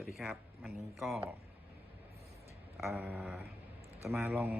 สวัสดีครับ วันนี้ก็จะมาลอง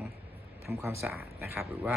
ทำความสะอาดนะครับ หรือว่า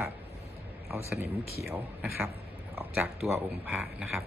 เอาสนิมเขียวนะครับ ออกจากตัวองค์พระนะครับ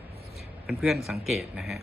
เพื่อนๆสังเกตนะฮะ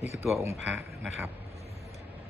นี่คือตัวองค์พระนะครับ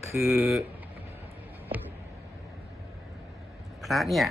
คือ พระเนี่ย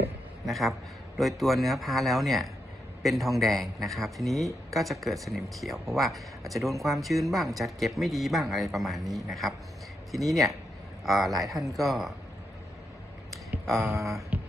นะครับ โดยตัวเนื้อพระแล้วเนี่ย เป็นทองแดงนะครับ ทีนี้ก็จะเกิดสนิมเขียว เพราะว่าอาจจะโดนความชื้นบ้างจัดเก็บไม่ดีบ้างอะไรประมาณนี้นะครับ ทีนี้เนี่ยหลายท่านก็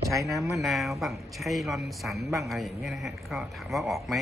ใช้น้ำมะนาวบ้างใช้รอนสันบ้างอะไรอย่างเงี้ยนะฮะก็ถามว่าออกไหม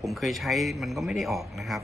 ผมเคยใช้มันก็ไม่ได้ออกนะครับ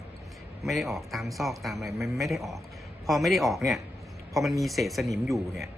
ไม่ได้ออกตามซอกตามอะไรมันไม่ได้ออก พอไม่ได้ออกเนี่ย พอมันมีเศษสนิมอยู่เนี่ย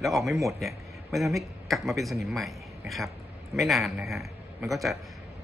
แล้วออกไม่หมดเนี่ยมันทำให้กลับมาเป็นสนิมใหม่นะครับ ไม่นานนะฮะมันก็จะ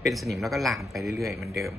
เป็นสนิมแล้วก็ลามไปเรื่อยๆเหมือนเดิม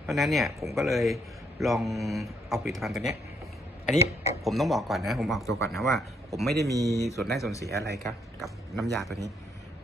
เพราะนั้นเนี่ยผมก็เลยลองเอาผลิตภัณฑ์ตัวเนี้ยอันนี้ผมต้องบอกก่อนนะ ผมบอกตัวก่อนนะว่า ผมไม่ได้มีส่วนได้ส่วนเสียอะไรครับ กับน้ำยาตัวนี้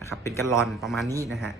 นะครับ เป็นกะลอนประมาณนี้นะฮะ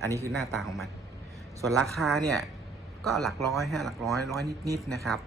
อันนี้คือหน้าตาของมัน ส่วนราคาเนี่ยก็หลักร้อยฮะหลักร้อยร้อยนิดๆนะครับ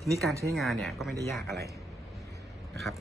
ทีนี้การใช้งานเนี่ยก็ไม่ได้ยากอะไรนะครับ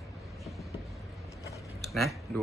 นะดู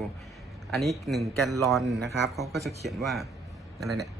อันนี้หนึ่งแกนลอนนะครับเขาก็จะเขียนว่าอะไรเนี่ย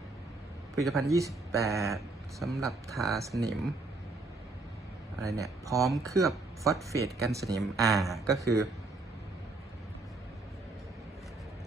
ผลิตภัณฑ์ 28 สำหรับทาสนิม อะไรเนี่ย พร้อมเคลือบฟอสเฟตกันสนิม อ่า ก็คือ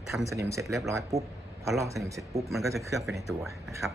ทำสนิมเสร็จเรียบร้อยปุ๊บ พอลอกสนิมเสร็จปุ๊บ มันก็จะเคลือบไปในตัวนะครับ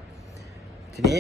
ทีนี้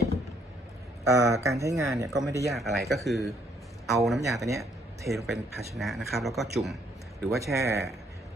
การใช้งานเนี่ยก็ไม่ได้ยากอะไรก็คือ เอาน้ำยาตัวเนี้ยเทลงเป็นภาชนะนะครับ แล้วก็จุ่มหรือว่าแช่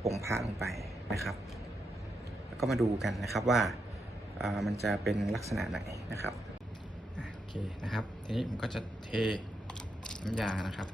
องค์พระลงไปนะครับ แล้วก็มาดูกันนะครับว่า มันจะเป็นลักษณะไหนนะครับโอเคนะครับ ทีนี้ผมก็จะเทน้ำยานะครับ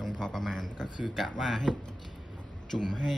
ลงพอประมาณก็คือกะว่าให้จุ่มให้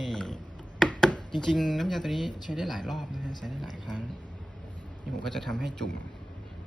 จริง ๆ น้ำยาตัวนี้ใช้ได้หลายรอบนะฮะใช้ได้หลายครั้งนี่ผมก็จะทำให้จุ่ม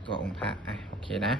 ตัวองค์พระอะโอเคนะ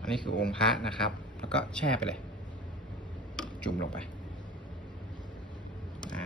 อันนี้คือองค์พระนะครับ แล้วก็แช่ไปเลย จุ่มลงไปนะ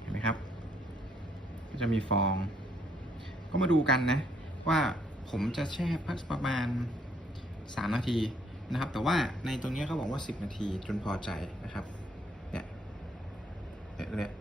เห็นไหมครับ ก็จะมีฟอง ก็มาดูกันนะ ว่าผมจะแช่พักประมาณ 3 นาทีนะครับ แต่ว่าในตรงนี้เขาบอกว่า 10 นาทีจนพอใจนะครับเนี่ยเนี่ยเนี่ย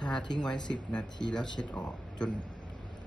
ถ้าทิ้งไว้ 10 นาทีแล้วเช็ดออกจน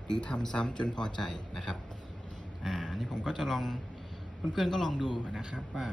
หรือทำซ้ำจนพอใจนะครับอ่านนี่ผมก็จะลองเพื่อนๆก็ลองดูนะครับว่า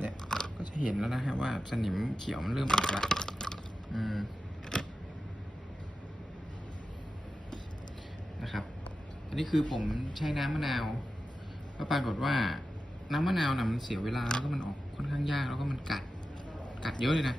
เนี่ยก็จะเห็นแล้วนะครับว่าสนิมเขียวมันเริ่มออกละอืมนะครับ อันนี้คือผมใช้น้ำมะนาวก็ปรากฏว่าน้ำมะนาวนะมันเสียเวลาแล้วก็มันออกค่อนข้างยากแล้วก็มันกัดกัดเยอะเลยนะ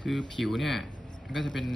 คือผิวเนี่ยมันก็จะเป็น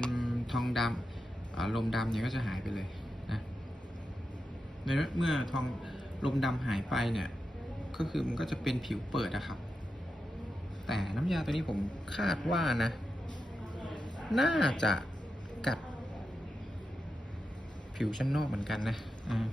ทองดำลมดำเนี่ยก็จะหายไปเลยนะในเมื่อทองลมดำหายไปเนี่ย ก็คือมันก็จะเป็นผิวเปิดอะครับ แต่น้ำยาตัวนี้ผมคาดว่านะ น่าจะกัด ผิวชั้นนอกเหมือนกันนะอ่า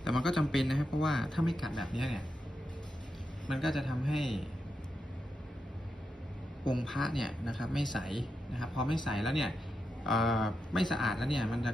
แต่มันก็จำเป็นนะครับ เพราะว่าถ้าไม่กัดแบบนี้เนี่ย มันก็จะทำให้องค์พระเนี่ยนะครับ ไม่ใสนะครับ พอไม่ใสแล้วเนี่ยเอ่อไม่สะอาดแล้วเนี่ย มันจะ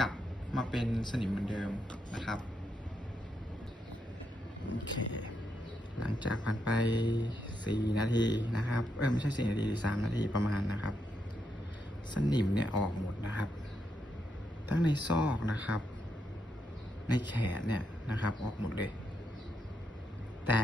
กลับมาเป็นสนิมเหมือนเดิมนะครับโอเคหลังจากผ่านไป 4 นาทีนะครับ เออไม่ใช่ 4 นาที 3 นาทีประมาณนะครับ สนิมเนี่ยออกหมดนะครับ ทั้งในซอกนะครับ ในแขนเนี่ยนะครับออกหมดเลย แต่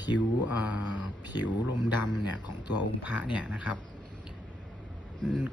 ผิวเอ่อผิวลมดำเนี่ยของตัวองค์พระเนี่ยนะครับ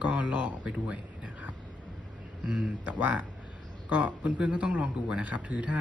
ก็ลอกไปด้วยนะครับอืมแต่ว่าก็เพื่อนๆก็ต้องลองดูนะครับคือถ้า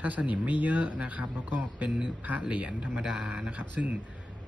ถ้าสนิมไม่เยอะนะครับ แล้วก็เป็นเนื้อพระเหรียญธรรมดานะครับ ซึ่ง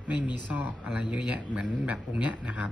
ไม่มีซอกอะไรเยอะแยะเหมือนแบบองค์เนี้ยนะครับ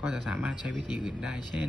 ก็จะสามารถใช้วิธีอื่นได้ เช่น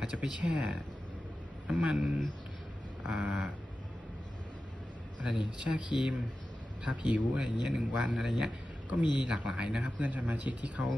อาจจะไปแช่น้ำมันอ่าอะไรนี่แช่ครีมทาผิวอะไรอย่างเงี้ยหนึ่งวันอะไรเงี้ยก็มีหลากหลายนะครับ เพื่อนสมาชิกที่เขา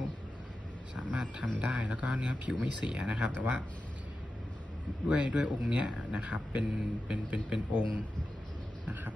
สามารถทำได้แล้วก็เนื้อผิวไม่เสียนะครับ แต่ว่าด้วยด้วยองค์เนี้ยนะครับเป็นเป็นเป็นเป็นองค์นะครับ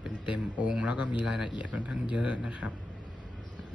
เป็นเต็มองค์แล้วก็มีรายละเอียดค่อนข้างเยอะนะครับ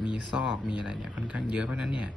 มีซอกมีอะไรเนี่ยค่อนข้างเยอะเพราะฉะนั้นเนี่ย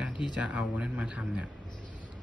การที่จะเอานั้นมาทำเนี่ย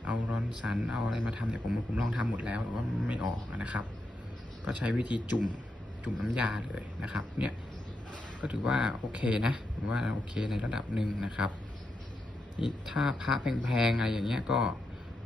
เอารอนสันเอาอะไรมาทำเนี่ยผมผมลองทำหมดแล้วแต่ว่าไม่ออกนะครับ ก็ใช้วิธีจุ่มจุ่มน้ำยาเลยนะครับ เนี่ยก็ถือว่าโอเคนะว่าโอเคในระดับหนึ่งนะครับนี่ถ้าพระแพงๆอะไรอย่างเงี้ยก็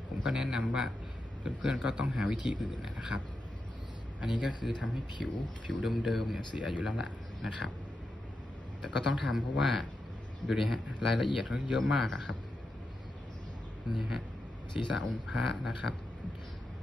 ผมก็แนะนำว่าเพื่อนๆก็ต้องหาวิธีอื่นนะครับ อันนี้ก็คือทำให้ผิวผิวเดิมๆเนี่ยเสียอยู่แล้วล่ะนะครับ แต่ก็ต้องทำเพราะว่าดูดิฮะรายละเอียดเขาเยอะมากอะครับนี่ฮะ ศีรษะองค์พระนะครับ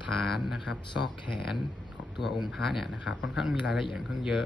ฐานนะครับ ซอกแขนของตัวองค์พระเนี่ยนะครับ ค่อนข้างมีรายละเอียดค่อนข้างเยอะ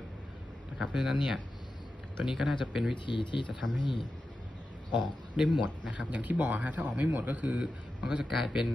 นะครับ เพราะฉะนั้นเนี่ยตัวนี้ก็น่าจะเป็นวิธีที่จะทำให้ออกได้หมดนะครับ อย่างที่บอกฮะถ้าออกไม่หมดก็คือ มันก็จะกลายเป็น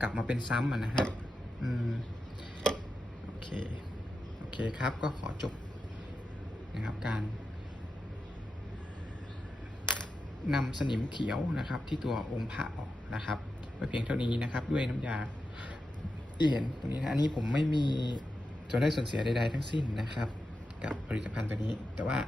กลับมาเป็นซ้ำอะนะฮะอืมโอเคโอเคครับก็ขอจบนะครับการ นำสนิมเขียวนะครับ ที่ตัวองค์พระออกนะครับไว้เพียงเท่านี้นะครับ ด้วยน้ำยาที่เห็นตรงนี้นะอันนี้ผมไม่มีส่วนได้ส่วนเสียใดๆทั้งสิ้นนะครับ กับผลิตภัณฑ์ตัวนี้ แต่ว่า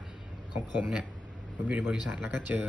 ของผมเนี่ยผมอยู่ในบริษัทแล้วก็เจอ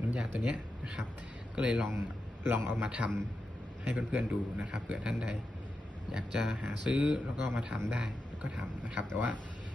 น้ำยาตัวนี้นะครับ ก็เลยลองลองเอามาทำให้เพื่อนๆดูนะครับเผื่อท่านใดอยากจะหาซื้อแล้วก็มาทำได้ก็ทำนะครับ แต่ว่า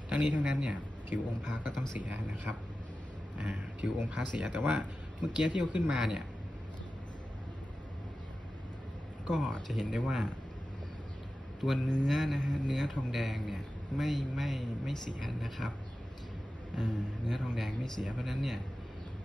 ทั้งนี้ทั้งนั้นเนี่ยผิวองค์พระก็ต้องเสียนะครับ ผิวองค์พระเสีย แต่ว่าเมื่อกี้ที่เอาขึ้นมาเนี่ย ก็จะเห็นได้ว่า ตัวเนื้อนะฮะเนื้อทองแดงเนี่ยไม่ไม่ไม่เสียนะครับเนื้อทองแดงไม่เสียเพราะนั้นเนี่ย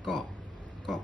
ก็ก็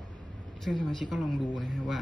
ซึ่งสมาชิกก็ลองดูนะฮะว่า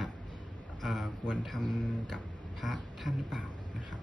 ควรทำกับพระท่านหรือเปล่านะครับ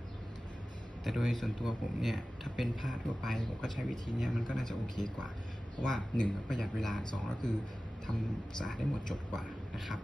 แต่โดยส่วนตัวผมเนี่ยถ้าเป็นผ้าทั่วไปผมก็ใช้วิธีเนี้ยมันก็น่าจะโอเคกว่า เพราะว่าหนึ่งประหยัดเวลาสองก็คือทำสะอาดได้หมดจดกว่านะครับ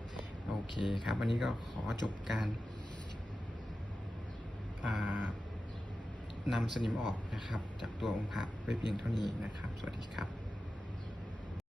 โอเคครับ วันนี้ก็ขอจบการานำสนิมออกนะครับ จากตัวองค์พระไปเพียงเท่านี้นะครับ สวัสดีครับ